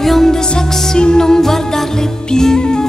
bionde sexy non guardarle più.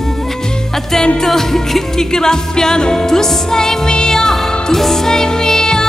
Attento che ti graffiano, tu sei mio, tu sei mio,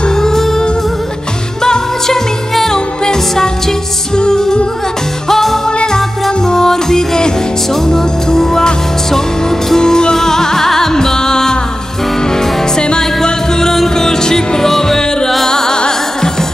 tu. Baciami e non pensarci su. Ho le labbra morbide, sono tua, sono tua, ma se mai qualcuno ancora ci proverà,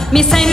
mi sento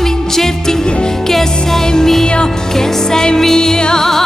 convincerti che sei mio, che sei mio.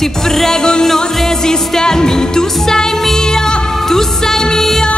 Ti prego non resistermi, tu sei mia, tu sei mia,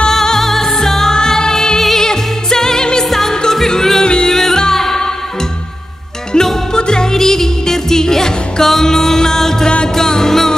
sai, se mi stanco più non vivrai. Non potrei dividerti con un'altra, con un'altra.